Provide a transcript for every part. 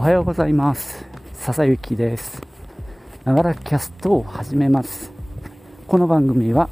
おはようございます。笹幸です。ながらキャストを始めます。この番組は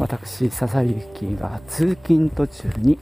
私笹幸が通勤途中に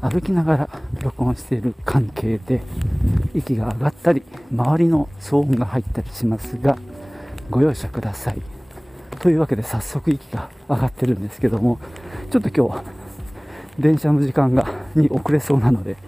歩きながら録音している関係で息が上がったり周りの騒音が入ったりしますがご容赦ください。というわけで早速息が上がってるんですけどもちょっと今日電車の時間がに遅れそうなので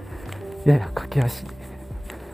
やや駆け足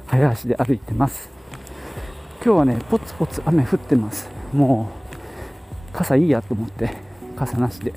早足で歩いてます。今日はねポツポツ雨降ってます。もう傘いいやと思って傘なしで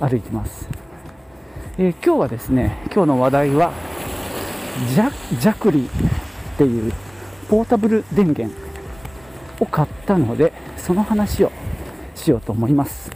歩いてます。えー、今日はですね今日の話題はジャジャクリっていうポータブル電源を買ったのでその話をしようと思います。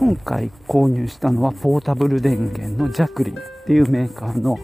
今回購入したのはポータブル電源のジャクリンっていうメーカーの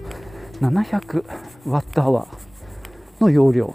700ワットアワーの容量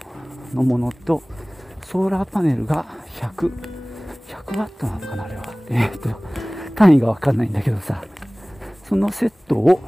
のものとソーラーパネルが100 100ワットなのかなあれは。えっ、ー、と単位が分かんないんだけどさそのセットを、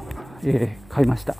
えー、買いました。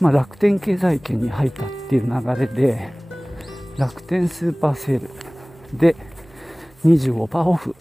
まあ、楽天経済圏に入ったっていう流れで楽天スーパーセールで25%オフ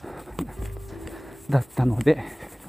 だったので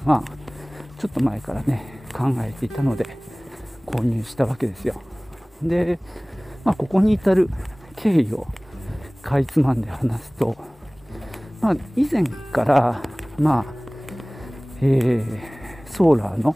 まあちょっと前からね考えていたので購入したわけですよ。で、まあ、ここに至る経緯をかいつまんで話すと、まあ、以前からまあえー、ソーラーの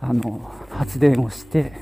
あの発電をして、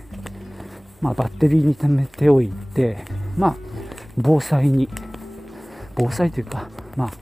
まあ、バッテリーに貯めておいて、まあ、防災に防災というか、まあ、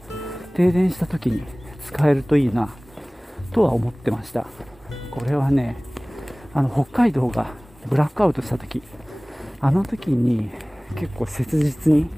停電した時に使えるといいなとは思ってました。これはねあの北海道がブラックアウトした時あの時に結構切実に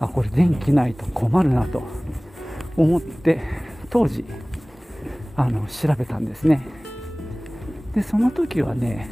あこれ電気ないと困るなと思って当時あの調べたんですね。でその時はね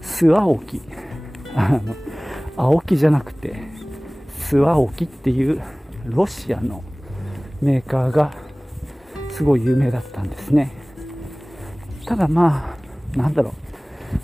スアオキあの青木じゃなくてスワオキっていうロシアのメーカーがすごい有名だったんですね。ただまあなんだろ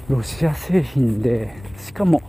う。ロシア製品でしかも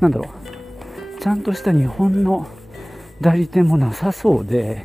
なんだろう。ちゃんとした日本の代理店もなさそうで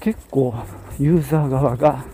結構ユーザー側が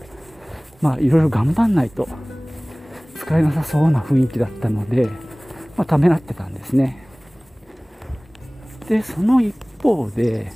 まあいろいろ頑張んないと使えなさそうな雰囲気だったので、まあ、ためらってたんですね。でその一方で、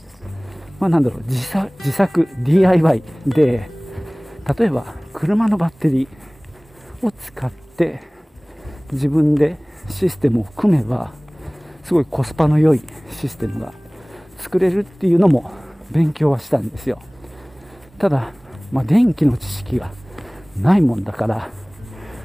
まあ、なんだろう自作自作 DIY で例えば車のバッテリーを使って自分でシステムを組めばすごいコスパの良いシステムが作れるっていうのも勉強はしたんですよ。ただ、まあ、電気の知識がないもんだから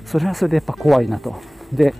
それはそれでやっぱ怖いなと。で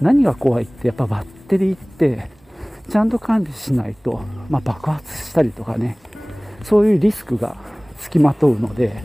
何が怖いってやっぱバッテリーってちゃんと管理しないと、まあ、爆発したりとかねそういうリスクがつきまとうので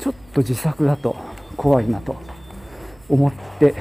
ちょっと自作だと怖いなと思って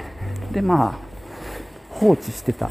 でまあ放置してた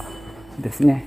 んですね。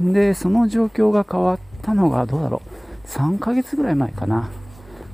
でその状況が変わったのがどうだろう。3ヶ月ぐらい前かな。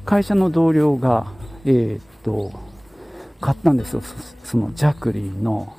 会社の同僚がえー、っと買ったんですよ。そのジャクリーの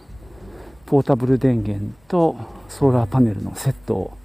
ポータブル電源とソーラーパネルのセットを。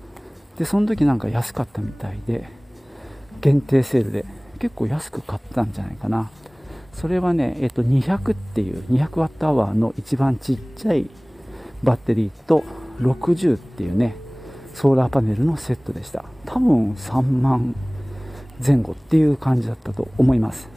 でその時なんか安かったみたいで限定セールで結構安く買ったんじゃないかな。それはね、えっと、200っていう200ワットアワーの一番ちっちゃいバッテリーと60っていうねソーラーパネルのセットでした。多分3万前後っていう感じだったと思います。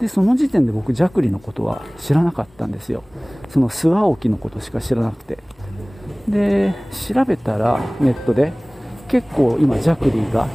でその時点で僕ジャクリのことは知らなかったんですよ。その諏訪沖のことしか知らなくて。で調べたらネットで結構今ジャクリーが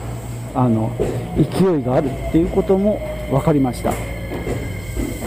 あの勢いがあるっていうことも分かりました。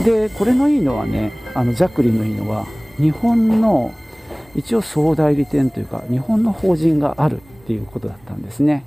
でこれのいいのはねあのジャクリーのいいのは日本の一応総代理店というか日本の法人があるっていうことだったんですね。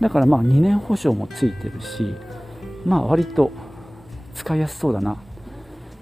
だからまあ2年保証もついてるしまあ割と使いやすそうだなっ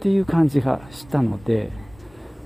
ていう感じがしたので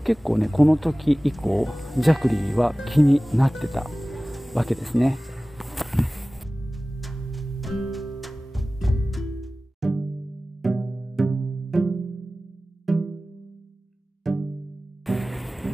結構ねこの時以降ジャクリーは気になってたわけですね。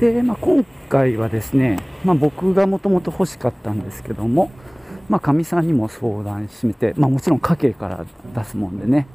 で、まあ、今回はですね、まあ、僕がもともと欲しかったんですけども、まあ、かみさんにも相談しめて、まあ、もちろん家計から出すもんでね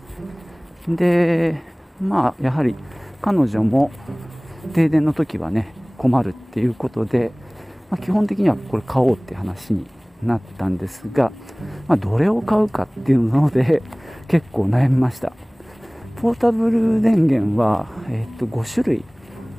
でまあやはり彼女も停電の時はね困るっていうことで、まあ、基本的にはこれ買おうって話になったんですが、まあ、どれを買うかっていうので結構悩みました。ポータブル電源は、えー、と5種類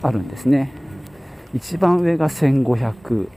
あるんですね。一番上が1500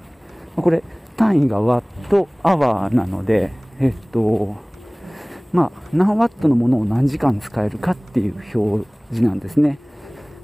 これ単位がワットアワーなのでえっとまあ何ワットのものを何時間使えるかっていう表示なんですね。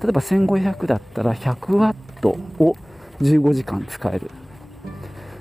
例えば1500だったら100ワットを15時間使える、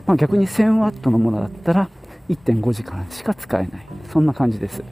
まあ、逆に1000ワットのものだったら1.5時間しか使えない。そんな感じです、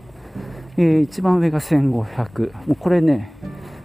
えー、一番上が1500もうこれね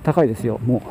高いですよ。も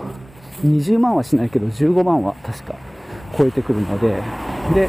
う20万はしないけど15万は確か超えてくるので。で、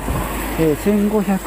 えー、1500、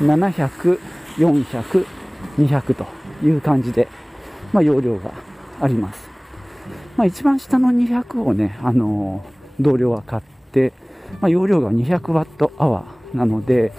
1700、400、200という感じで、まあ、容量があります、まあ、一番下の200をね、あのー、同僚は買って、まあ、容量が200ワットアワーなので、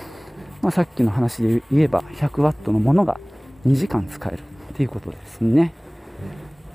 まあ、さっきの話で言えば100ワットのものが2時間使えるっていうことですね。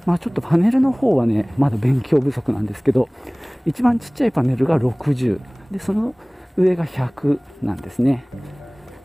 まあ、ちょっとパネルの方はねまだ勉強不足なんですけど一番ちっちゃいパネルが60でその上が100なんですね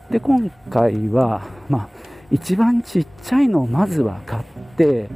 で今回は、まあ、一番ちっちゃいのをまずは買って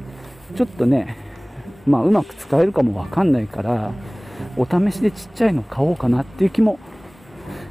ちょっとね、まあ、うまく使えるかもわかんないからお試しでちっちゃいの買おうかなっていう気も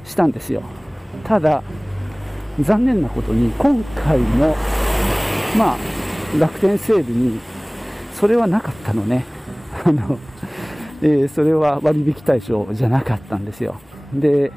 したんですよ。ただ残念なことに今回のまあ楽天セールにそれはなかったのね。あの、えー、それは割引対象じゃなかったんですよ。で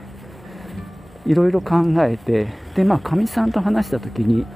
いろいろ考えてでまあかみさんと話した時に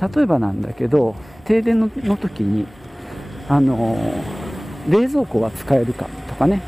例えばなんだけど停電のの時にあの冷蔵庫は使えるかとかね。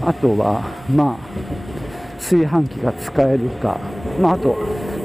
あとはまあ炊飯器が使えるか、まあ、あと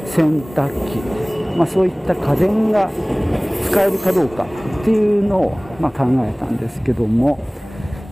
洗濯機、まあ、そういった家電が使えるかどうかっていうのを、まあ、考えたんですけども、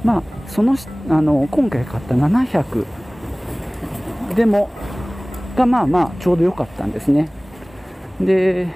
まあ、そのあの今回買った700でもがまあまあちょうど良かったんですね。で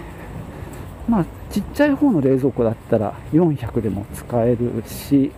まあちっちゃい方の冷蔵庫だったら400でも使えるし、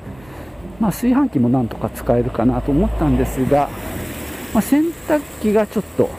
まあ、炊飯器もなんとか使えるかなと思ったんですが、まあ、洗濯機がちょっと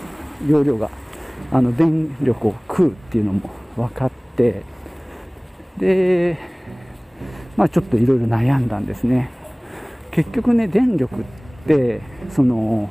容量があの電力を食うっていうのも分かってで、まあ、ちょっといろいろ悩んだんですね。結局ね電力ってその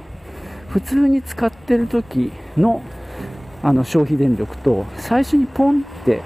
普通に使ってる時のあの消費電力と最初にポンって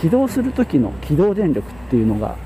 起動する時の起動電力っていうのが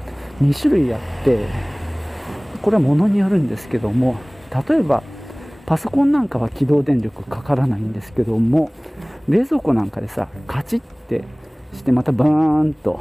2種類あってこれはものによるんですけども例えばパソコンなんかは起動電力かからないんですけども冷蔵庫なんかでさカチッてしてまたバーンと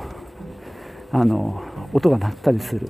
あの音が鳴ったりする。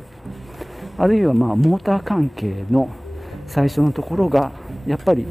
あるいはまあモーター関係の最初のところがやっぱり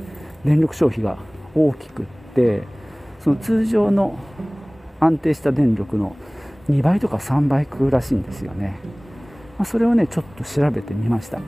電力消費が大きくってその通常の安定した電力の2倍とか3倍食うらしいんですよね、まあ、それをねちょっと調べてみました。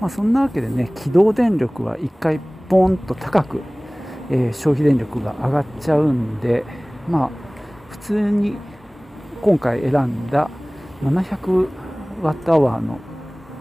まあ、そんなわけでね機動電力は1回ポンと高く、えー、消費電力が上がっちゃうんでまあ普通に今回選んだ700ワットアワーの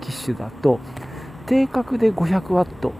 機種だと定格で500ワット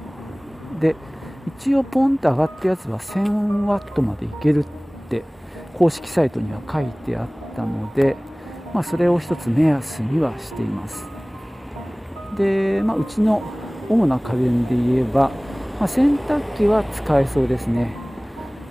で一応ポンと上がったやつは1000ワットまでいけるって公式サイトには書いてあったので、まあ、それを一つ目安にはしています。で、まあ、うちの主な家電で言えば、まあ、洗濯機は使えそうですね、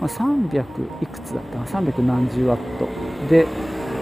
まあ、300いくつだったか300何十ワットで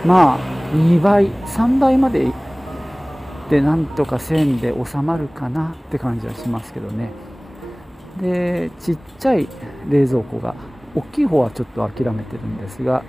まあ2倍3倍まででなんとか1000で収まるかなって感じはしますけどね。でちっちゃい冷蔵庫が大きい方はちょっと諦めてるんですが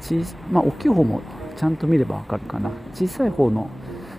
ち、まあ、大きい方もちゃんと見ればわかるかな。小さい方の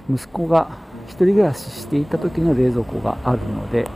息子が1人暮らししていた時の冷蔵庫があるので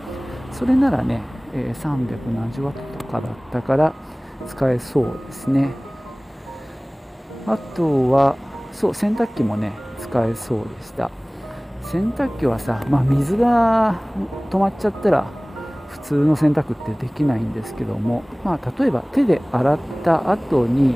それならね、え300ワットとかだったから使えそうですね。あとはそう洗濯機もね使えそうでした。洗濯機はさ、まあ、水が止まっちゃったら普通の洗濯ってできないんですけども、まあ、例えば手で洗った後に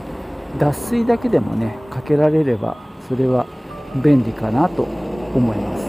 脱水だけでもねかけられればそれは便利かなと思います。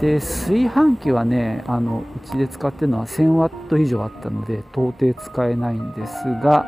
で炊飯器はねあのうちで使ってるのは1000ワット以上あったので到底使えないんですが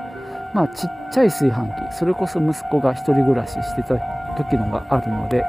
まあちっちゃい炊飯器それこそ息子が1人暮らししてた時のがあるので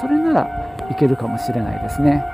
それならいけるかもしれないですね。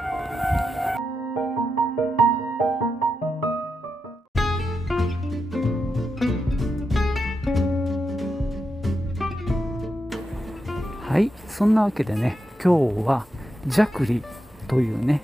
はいそんなわけでね今日はジャクリというね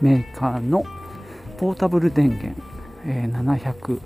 メーカーのポータブル電源、えー、700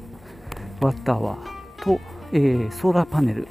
ワットアワーと、えー、ソーラーパネル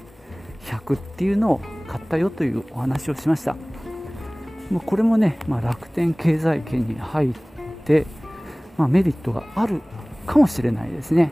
100っていうのを買ったよというお話をしました。まこれもね、まあ、楽天経済圏に入って、まあ、メリットがあるかもしれないですね。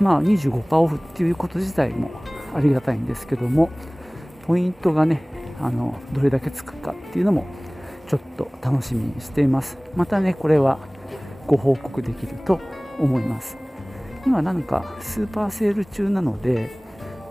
まあ25%オフっていうこと自体もありがたいんですけどもポイントがねあのどれだけつくかっていうのもちょっと楽しみにしています。またねこれはご報告できると思います。今なんかスーパーセール中なので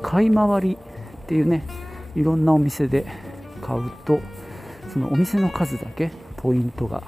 買い回りっていうねいろんなお店で買うとそのお店の数だけポイントが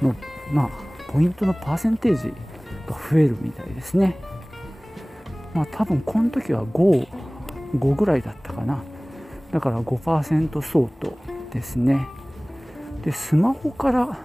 のまあポイントのパーセンテージが増えるみたいですね。まあ多分この時は5 5ぐらいだったかな。だから5%相当ですね。でスマホから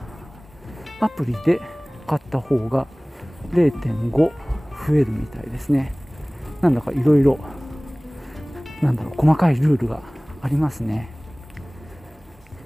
アプリで買った方が0.5増えるみたいですね。なんだかいろいろなんだろう細かいルールがありますね。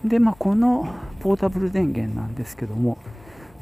でまあこのポータブル電源なんですけども、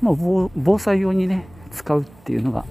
まあ、防災用にね使うっていうのが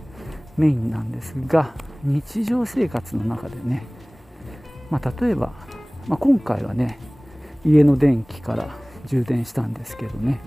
メインなんですが日常生活の中でね、まあ、例えばまあ、今回はね家の電気から充電したんですけどね、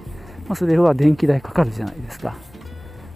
ま、それは電気代かかるじゃないですか。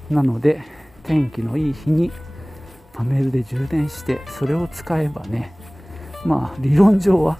なので天気のいい日にパネルで充電してそれを使えばねまあ理論上は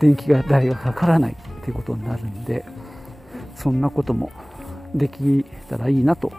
電気代がかからないっていうことになるんでそんなこともできたらいいなと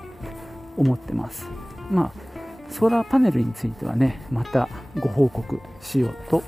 思ってます。まあソーラーパネルについてはねまたご報告しようと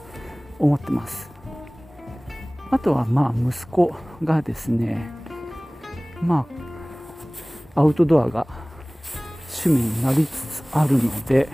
思ってます。あとはまあ息子がですねまあアウトドアが趣味になりつつあるので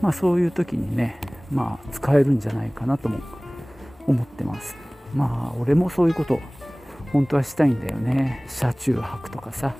まあそういう時にねまあ使えるんじゃないかなとも思ってます。まあ俺もそういうこと本当はしたいんだよね。車中泊とかさ。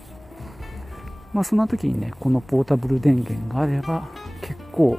まあそんな時にねこのポータブル電源があれば結構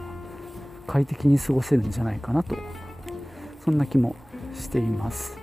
快適に過ごせるんじゃないかなと。そんな気もしています。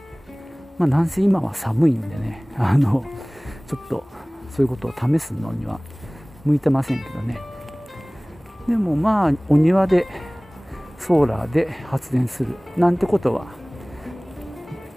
まあなんせ今は寒いんでね。あのちょっとそういうことを試すのには向いてませんけどね。でもまあお庭でソーラーで発電するなんてことは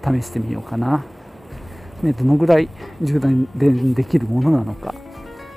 試してみようかな、ね、どのぐらい充電できるものなのか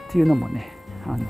っていうのもねあの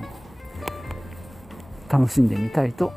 楽しんでみたいと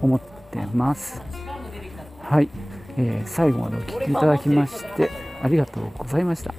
思ってますはいえー、最後までお聴きいただきましてありがとうございました。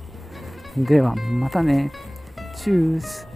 ではまたね。チュース